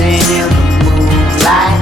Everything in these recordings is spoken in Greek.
dancing in the moonlight.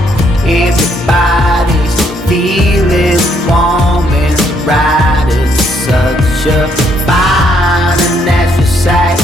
Everybody's feeling warm and bright. It's such a fine and natural sight.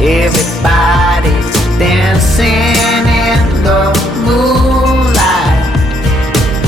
Everybody's dancing in the moonlight,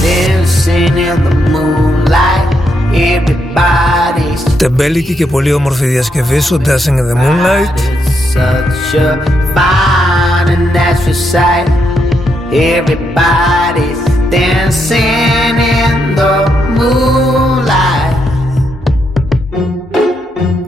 dancing in the moonlight. Everybody's Τεμπέλικη και πολύ όμορφη διασκευή στο Dancing in the Moonlight. It's such a fine and natural sight. Everybody's dancing in the moonlight.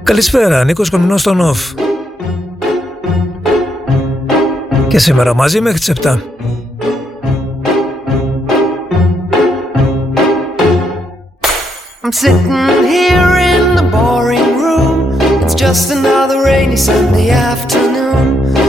Καλησπέρα, Νίκος Κομινός στον Off. Και σήμερα μαζί μέχρι τις 7. I'm sitting here in the boring room. It's just another rainy Sunday afternoon.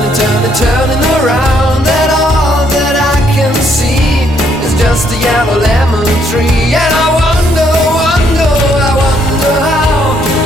Turning, turning, turning, turning around, and all that I can see is just a yellow lemon tree. And I wonder, wonder, I wonder how.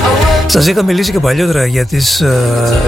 I wonder Σας είχα μιλήσει και παλιότερα για τις uh,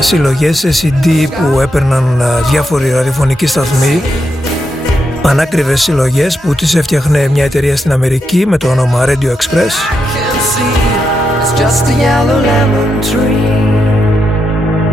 συλλογές CD που έπαιρναν uh, διάφοροι ραδιοφωνικοί σταθμοί Ανάκριβες συλλογές που τις έφτιαχνε μια εταιρεία στην Αμερική με το όνομα Radio Express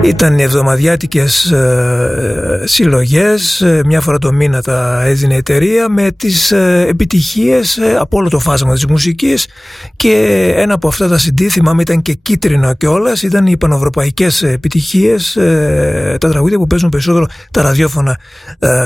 ήταν οι εβδομαδιάτικες ε, συλλογές, ε, μια φορά το μήνα τα έδινε η εταιρεία με τις ε, επιτυχίες ε, από όλο το φάσμα της μουσικής. Και ένα από αυτά τα CD θυμάμαι ήταν και κίτρινα κιόλας, ήταν οι πανευρωπαϊκές επιτυχίες, ε, τα τραγούδια που παίζουν περισσότερο τα ραδιόφωνα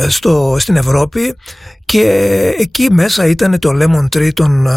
στο, στην Ευρώπη. Και εκεί μέσα ήταν το Lemon Tree των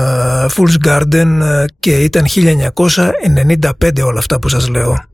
Fool's Garden και ήταν 1995 όλα αυτά που σας λέω.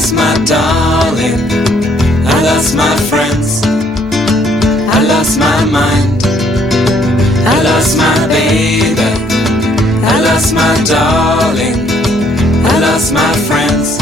Lost my darling. I lost my friends. I lost my mind. I lost my baby. I lost my darling. I lost my friends.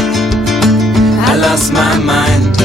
I lost my mind.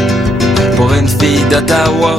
Pour une fille d'Ottawa,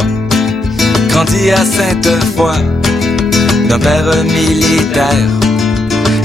grandie à Sainte-Foy, d'un père militaire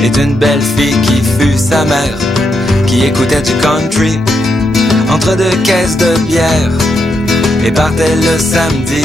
et d'une belle fille qui fut sa mère, qui écoutait du country entre deux caisses de bière et partait le samedi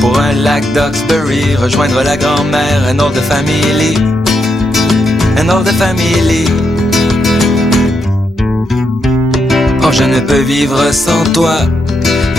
pour un lac d'Oxbury, rejoindre la grand-mère, un autre family, un autre family. Oh, je ne peux vivre sans toi,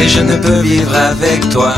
et je ne peux vivre avec toi.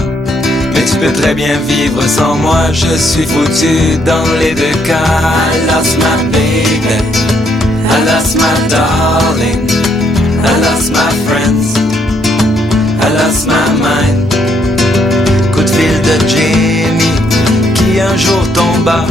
Mais tu peux très bien vivre sans moi, je suis foutu dans les deux cas. I lost my baby, I lost my darling. I lost my friends, I lost my mind. Coup de fil de Jamie qui un jour tomba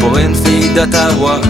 pour une fille d'Ottawa.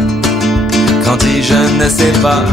Quand il je ne sais pas,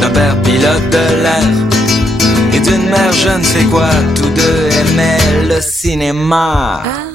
d'un père pilote de l'air et d'une mère je ne sais quoi, tous deux aimaient le cinéma. Ah,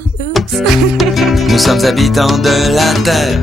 Nous sommes habitants de la terre,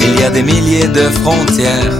il y a des milliers de frontières.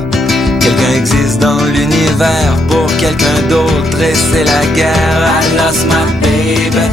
Quelqu'un existe dans l'univers pour quelqu'un d'autre et c'est la guerre. I lost my baby,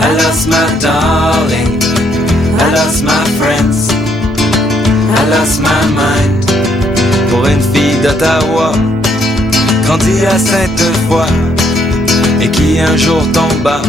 I lost my darling, I lost my friends, I lost my mind. Pour une fille d'Ottawa, grandie à Sainte-Foy. Et qui un jour tomba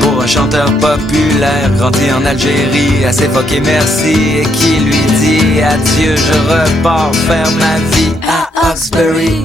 pour un chanteur populaire. Grandi en Algérie, assez foqué merci. Et qui lui dit adieu, je repars faire ma vie à Hawkesbury,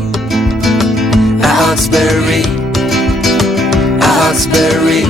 à Hawkesbury, à Hawkesbury,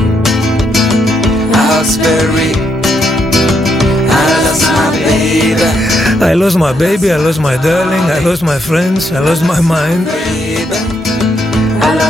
à Hawkesbury. I. I lost my baby, I lost my darling, I lost my friends, I lost my mind.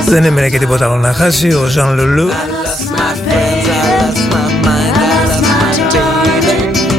Δεν έμεινε και τίποτα άλλο να χάσει ο Ζαν Λουλού.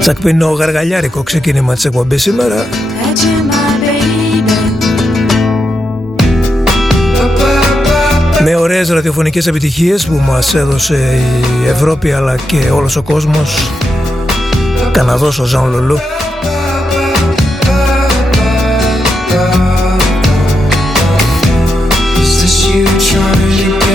Τσακπινό γαργαλιάρικο ξεκίνημα της εκπομπής σήμερα Με ωραίες ραδιοφωνικές επιτυχίες που μας έδωσε η Ευρώπη αλλά και όλος ο κόσμος Καναδός ο Ζαν Λουλού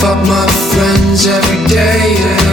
fuck my friends every day. of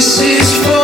This is for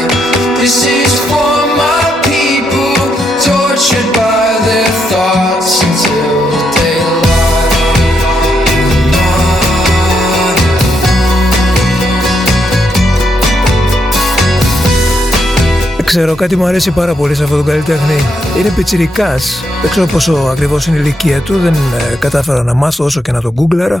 ξέρω, κάτι μου αρέσει πάρα πολύ σε αυτόν τον καλλιτέχνη. Είναι πιτσιρικάς. Δεν ξέρω πόσο ακριβώς είναι η ηλικία του, δεν ε, κατάφερα να μάθω όσο και να τον γκούγκλαρα.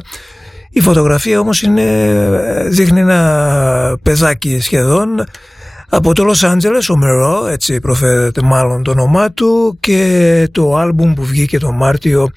Η φωτογραφία όμως είναι, ε, δείχνει ένα παιδάκι σχεδόν από το Los Angeles, ο Μερό, έτσι προφέρεται μάλλον το όνομά του και το άλμπουμ που βγήκε το Μάρτιο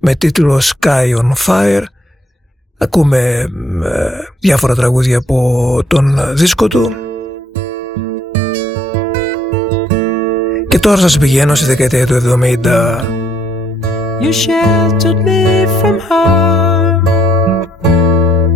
με τίτλο Sky on Fire. Ακούμε ε, διάφορα τραγούδια από τον δίσκο του Και τώρα σας πηγαίνω στη δεκαετία του 70. You sheltered me from harm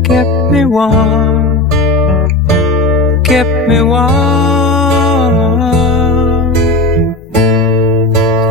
Kept me warm Kept me warm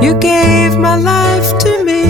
You gave my life to me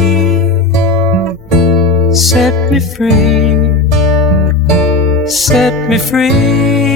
Set me free Set me free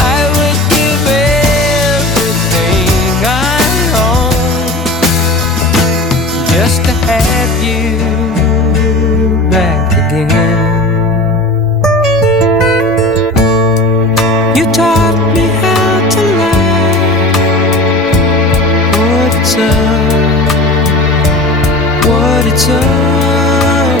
return.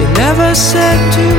You never said to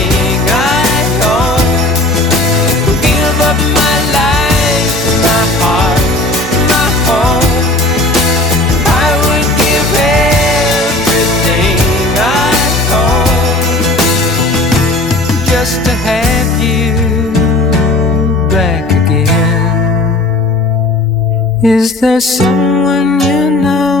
Is there someone you know?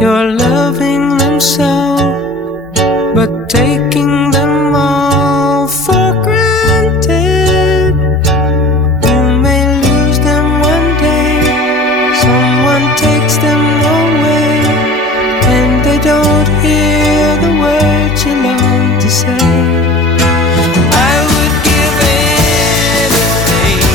You're loving them so, but taking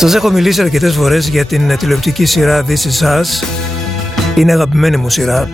Σας έχω μιλήσει αρκετές φορές για την τηλεοπτική σειρά This Is Us. Είναι αγαπημένη μου σειρά.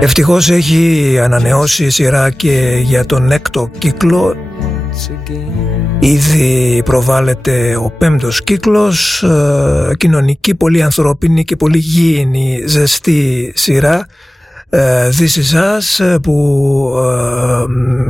Ευτυχώς έχει ανανεώσει η σειρά και για τον έκτο κύκλο. Ήδη προβάλλεται ο πέμπτος κύκλος, ε, κοινωνική, πολύ ανθρώπινη και πολύ γήινη, ζεστή σειρά ε, This Is Us ε, που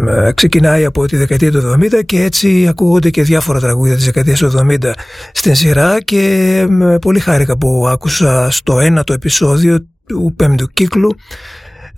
ε, ξεκινάει από τη δεκαετία του 70 και έτσι ακούγονται και διάφορα τραγούδια της δεκαετίας του 70 στην σειρά και πολύ χάρηκα που άκουσα στο ένατο επεισόδιο του πέμπτου κύκλου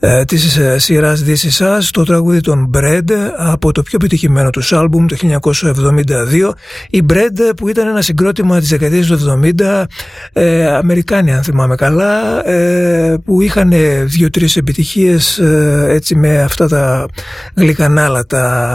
ε, της ε, σειράς This Is Us, το τραγούδι των Bread από το πιο επιτυχημένο τους άλμπουμ το 1972. Η Bread που ήταν ένα συγκρότημα της δεκαετίας του 70, ε, Αμερικάνοι αν θυμάμαι καλά, ε, που είχαν δύο-τρεις επιτυχίες ε, έτσι με αυτά τα γλυκανάλα, τα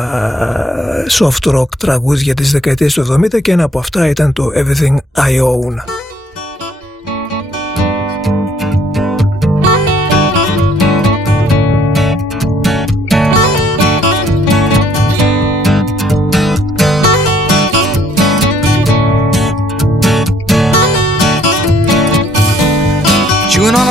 soft rock τραγούδια της δεκαετίας του 70 και ένα από αυτά ήταν το Everything I Own.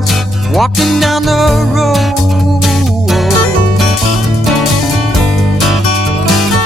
while walking down the road.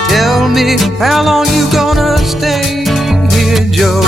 Tell me how long you gonna stay here, Joe.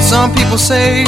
Some people say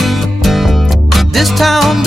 this town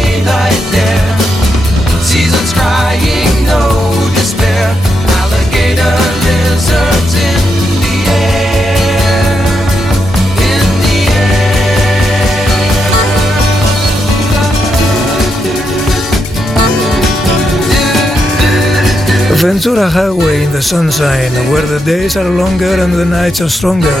Nights Are Stronger.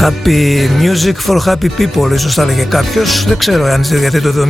Happy music for happy people, ίσως θα έλεγε κάποιος. Δεν ξέρω αν στη διαθέτει το 70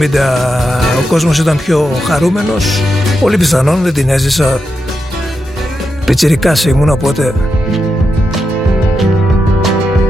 ο κόσμος ήταν πιο χαρούμενος. Πολύ πιθανόν δεν την έζησα. Πιτσιρικάς ήμουν οπότε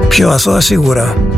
πιο αθώα σίγουρα.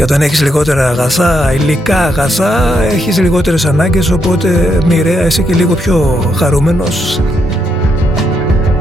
Και όταν έχεις λιγότερα αγαθά, υλικά αγαθά, έχεις λιγότερες ανάγκες, οπότε μοιραία είσαι και λίγο πιο χαρούμενος.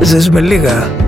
Ζες με λίγα.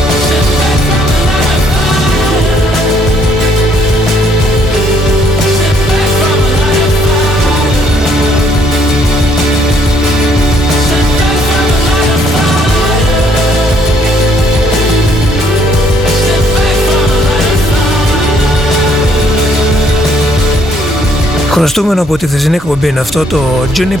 Χρωστούμενο από τη θεσινή εκπομπή είναι αυτό το Junip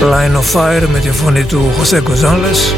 Line of Fire με τη φωνή του Χωσέ Κοζάνλες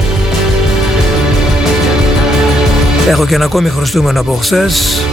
Έχω και ένα ακόμη χρωστούμενο από χθες.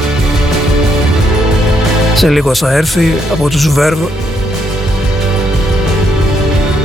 Σε λίγο θα έρθει από τους Verve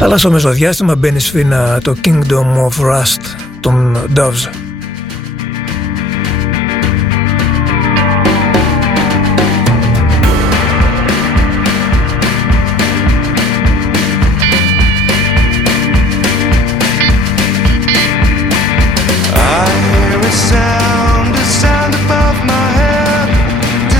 αλλά στο μεσοδιάστημα μπαίνει σφίνα το Kingdom of Rust των Doves.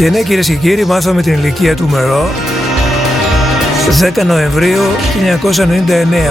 Και ναι κυρίες και κύριοι μάθαμε την ηλικία του Μερό. 10 Νοεμβρίου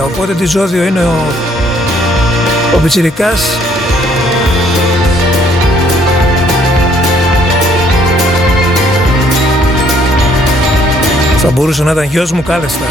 1999 οπότε τη ζώδιο είναι ο, ο Πιτσιρικάς. Θα μπορούσε να ήταν γιος μου κάλεστα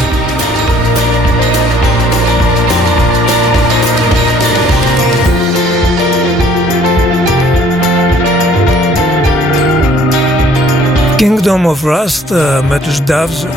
Kingdom of Rust ε, με τους Doves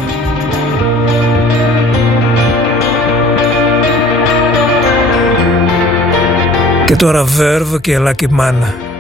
και τώρα Verve και Lucky Man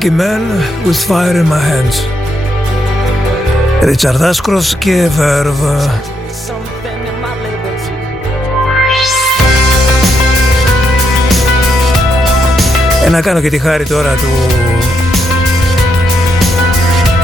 lucky man with fire in my hands. Ρίτσαρντ Άσκρος και Verve. Ε, να κάνω και τη χάρη τώρα του...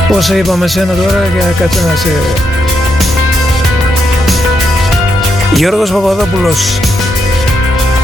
Πόσα είπαμε σένα τώρα για κάτσε να σε... Γιώργος Παπαδόπουλος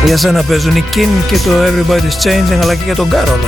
για σένα παίζουν η King και το Everybody's Changing αλλά και για τον Κάρολο.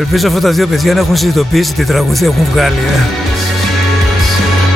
Ελπίζω αυτά τα δύο παιδιά να έχουν συνειδητοποιήσει τι τραγούδια έχουν βγάλει. Ε.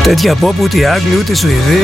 Τέτοια pop ούτε οι Άγγλοι ούτε οι Σουηδοί.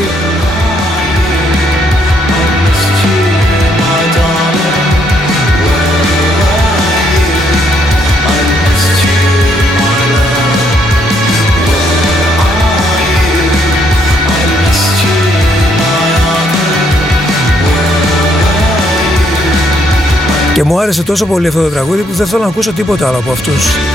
Και μου άρεσε τόσο πολύ αυτό το τραγούδι που δεν θέλω να ακούσω τίποτα άλλο από αυτούς.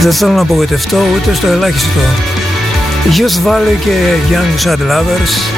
Δεν θέλω να απογοητευτώ ούτε στο ελάχιστο. Youth Valley και Young Sad Lovers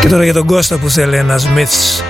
Και τώρα για τον Κώστα που θέλει ένας Smiths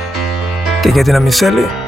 και γιατί να μην θέλει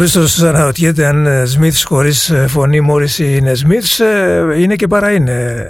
Χρήστος αναρωτιέται αν Σμιθς χωρίς ε, φωνή μόλις είναι Σμιθς ε, είναι και παρά είναι.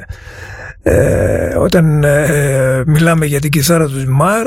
Ε, όταν ε, μιλάμε για την κιθάρα του Μάρ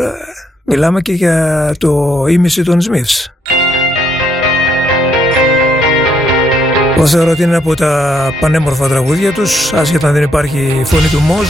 μιλάμε και για το ίμιση των Σμιθς. Εγώ θεωρώ ότι είναι από τα πανέμορφα τραγούδια τους άσχετα αν δεν υπάρχει φωνή του Μόζ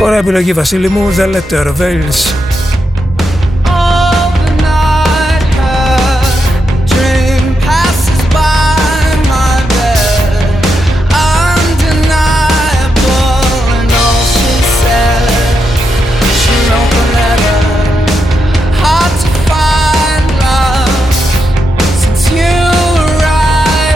Ωραία επιλογή Βασίλη μου The Letter Veils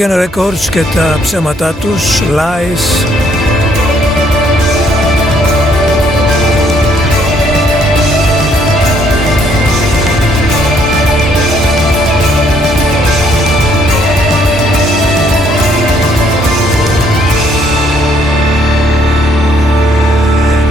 Broken Records και τα ψέματά τους, Lies,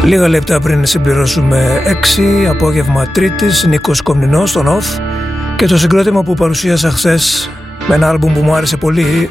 Λίγα λεπτά πριν συμπληρώσουμε 6, απόγευμα Τρίτης, Νίκος Κομνηνός στον ΟΦ και το συγκρότημα που παρουσίασα χθες με ένα άλμπουμ που μου άρεσε πολύ.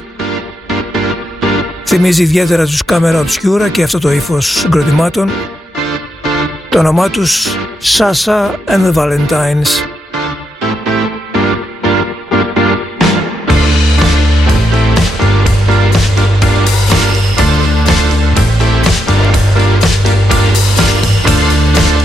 Θυμίζει ιδιαίτερα τους Camera Obscura και αυτό το ύφος συγκροτημάτων. Το όνομά τους Sasa and the Valentines.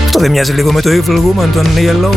Αυτό δεν μοιάζει λίγο με το Evil Woman των Yellow.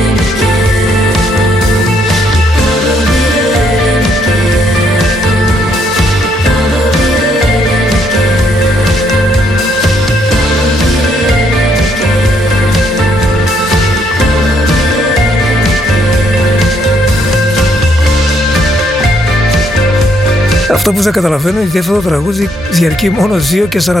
Καταλαβαίνω είναι ότι αυτό το τραγούδι διαρκεί μόνο 2 και 41.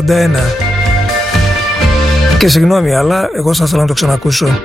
Και συγγνώμη, αλλά εγώ θα ήθελα να το ξανακούσω.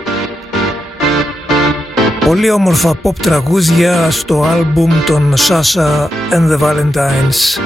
Πολύ όμορφα pop τραγούδια στο άλμπουμ των Sasha and the Valentines.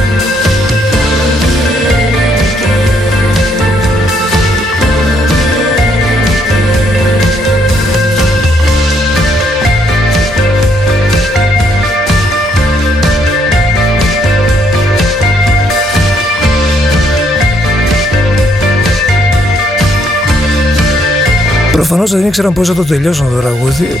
ήξεραν πώς θα το τελειώσουν το τραγούδι.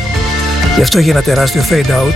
Γι' αυτό έγινε ένα τεράστιο fade out.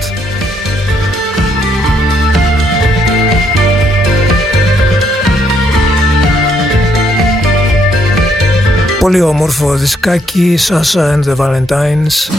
Πολύ όμορφο δισκάκι Sasha and the Valentines.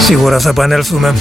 Σίγουρα θα επανέλθουμε.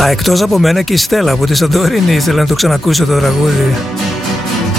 Α, εκτός από μένα και η Στέλλα από τη Σαντορίνη ήθελα να το ξανακούσω το τραγούδι.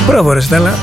Μπράβο ρε Στέλλα.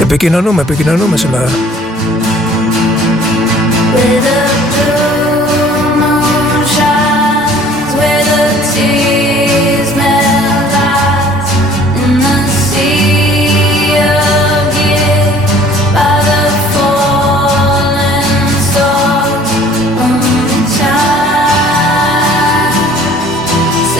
Επικοινωνούμε, επικοινωνούμε σήμερα.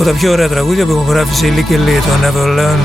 Από τα πιο ωραία τραγούδια που έχω γράψει η Λίκη Λί, το Never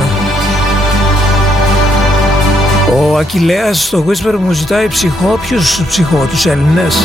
Ο Ακυλέας στο Whisper μου ζητάει ψυχό, ποιος ψυχό, τους Έλληνες;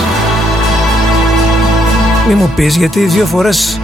Μη μου πεις γιατί δύο φορές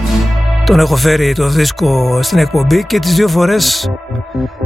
τον έχω φέρει το δίσκο στην εκπομπή και τις δύο φορές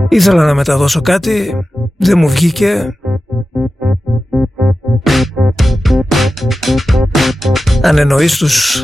ήθελα να μεταδώσω κάτι, δεν μου βγήκε. Αν εννοείς τους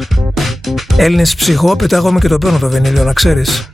Έλληνες ψυχό, πετάγομαι και το παίρνω το βενίλιο, να ξέρεις.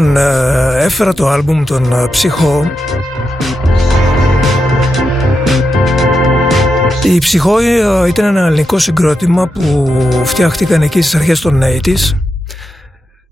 Λοιπόν, ε, έφερα το άλμπουμ των ε, Ψυχό Η Ψυχό ε, ήταν ένα ελληνικό συγκρότημα που φτιάχτηκαν εκεί στις αρχές των 80's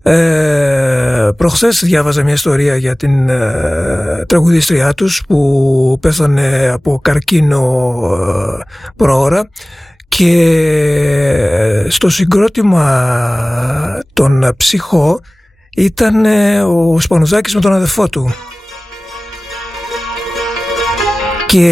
ε, προχθές διάβαζα μια ιστορία για την ε, τραγουδίστριά τους που πέθανε από καρκίνο ε, προώρα και στο συγκρότημα των ψυχό ήταν ο Σπανουδάκης με τον αδερφό του. Και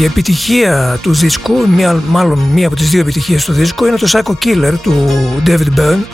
η επιτυχία του δίσκου, μάλλον μία από τις δύο επιτυχίες του δίσκου, είναι το Psycho Killer του David Byrne.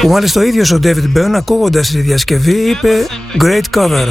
Που μάλιστα ο ίδιος ο David Byrne ακούγοντας τη διασκευή είπε «Great cover».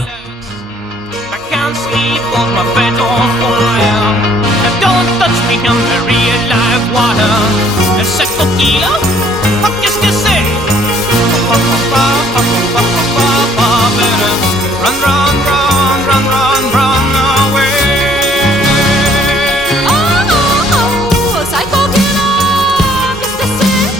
ese coquillo?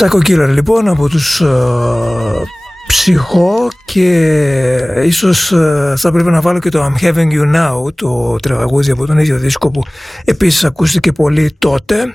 Σακοκίλερ λοιπόν από τους uh, ψυχό και ίσως uh, θα πρέπει να βάλω και το I'm Having You Now το τραγούδι από τον ίδιο δίσκο που επίσης ακούστηκε πολύ τότε.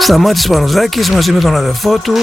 Σταμάτης Πανουδάκης μαζί με τον αδερφό του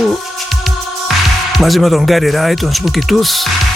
μαζί με τον Γκάρι Ράι, τον Spooky Tooth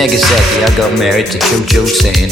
Nagasaki, I got married to Cho Cho San.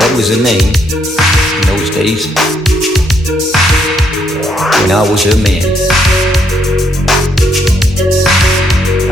That was her name in those days. When I was her man.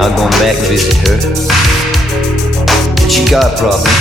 I've gone back to visit her. But she got a problem.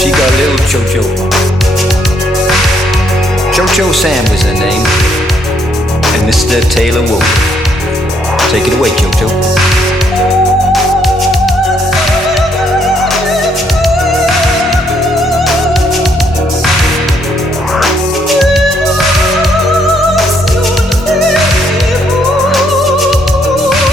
She got a little Cho-Cho. Cho-Cho Sam was her name. And Mr. Taylor Wolf. Take it away,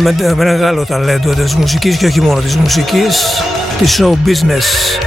Cho-Cho. Ένα μεγάλο ταλέντο της μουσικής και όχι μόνο της μουσικής, της show business,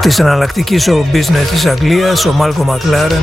της εναλλακτικής show business της Αγγλίας, ο Μάλκο Μακλάρεν,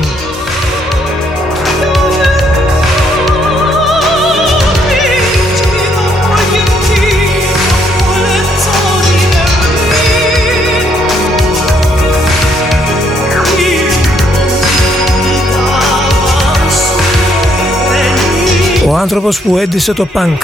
Ο άνθρωπος που έντισε το πανκ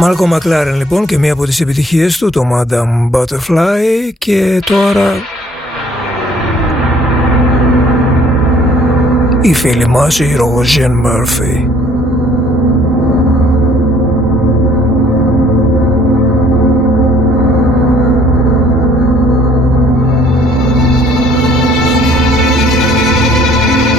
Μάλκο Μακλάρεν λοιπόν και μία από τις επιτυχίες του το Madame Butterfly. Και τώρα η φίλη μας η Roger Murphy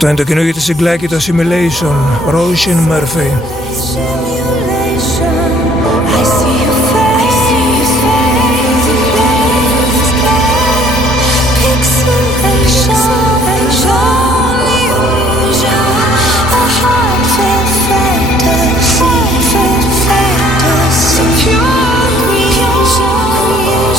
Αυτό είναι το καινούργιο της συγκλάκι το Simulation. Roshan Murphy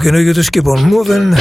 καινούργιο του Keep on Moving.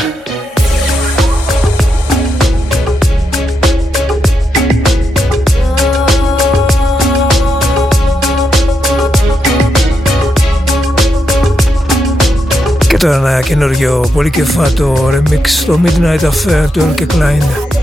Και τώρα ένα καινούργιο πολύ κεφάτο remix στο Midnight Affair του Elke Klein.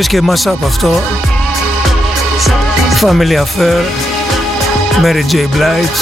Μπορείς να το πεις και μας από αυτό. Family Affair Mary J. Blige.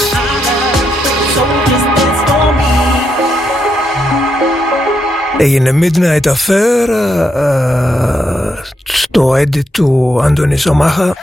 Έγινε Midnight Affair uh, στο edit του Άντωνη Σομάχα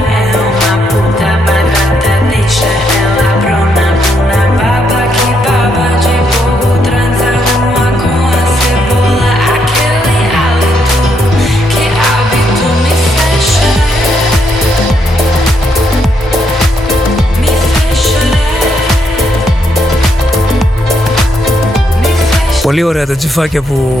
Πολύ ωραία τα τσιφάκια που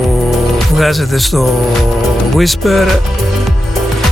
βγάζετε στο Whisper.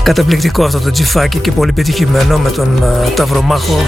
Καταπληκτικό αυτό το τσιφάκι και πολύ πετυχημένο με τον uh, Ταυρομάχο.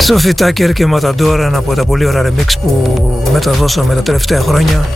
Σοφι Τάκερ και Ματαντόρα ένα από τα πολύ ωραία remix που μεταδώσαμε τα τελευταία χρόνια.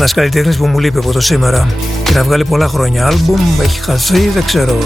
Ναι, ένας καλλιτέχνης που μου λείπει από το σήμερα και να βγάλει πολλά χρόνια άλμπουμ, έχει χαθεί, δεν ξέρω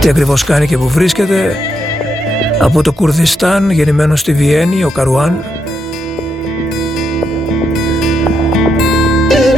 τι ακριβώς κάνει και που βρίσκεται. Από το Κουρδιστάν, γεννημένος στη Βιέννη, ο Καρουάν.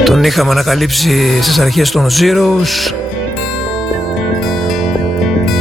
Τον είχαμε ανακαλύψει στις αρχές των Zeros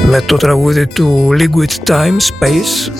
με το τραγούδι του Liquid Time Space.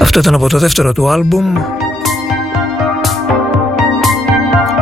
Αυτό ήταν από το δεύτερο του άλμπουμ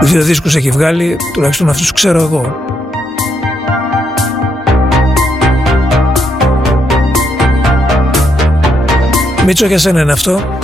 Δύο δίσκους έχει βγάλει, τουλάχιστον αυτούς ξέρω εγώ. Μίτσο για σένα είναι αυτό.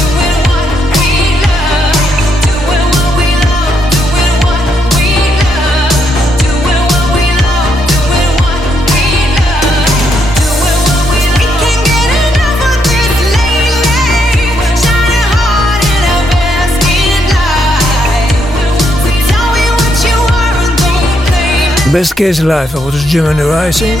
Best Case Life από τους Gemini Rising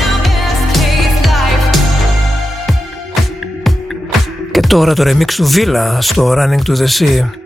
και τώρα το remix του Villa στο Running to the Sea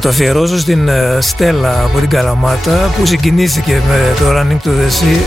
το αφιερώσω στην ε, Στέλλα από την Καλαμάτα που συγκινήθηκε με το Running to the Sea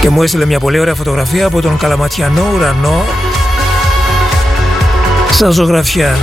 και μου έστειλε μια πολύ ωραία φωτογραφία από τον Καλαματιανό ουρανό σαν ζωγραφιά.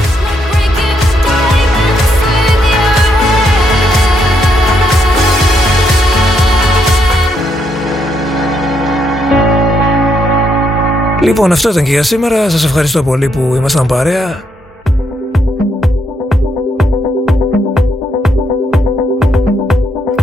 Λοιπόν αυτό ήταν και για σήμερα. Σας ευχαριστώ πολύ που ήμασταν παρέα.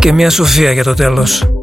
Και μια σοφία για το τέλος.